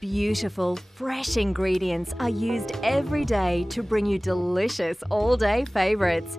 Beautiful, fresh ingredients are used every day to bring you delicious all-day favourites.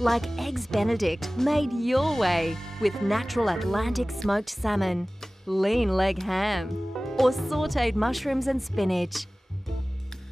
Like Eggs Benedict made your way with natural Atlantic smoked salmon, lean leg ham, or sautéed mushrooms and spinach.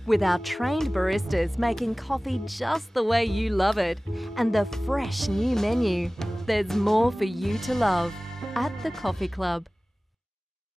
With our trained baristas making coffee just the way you love it and the fresh new menu, there's more for you to love at the Coffee Club.